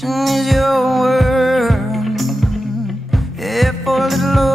Kitchen is your world. Yeah, for a little.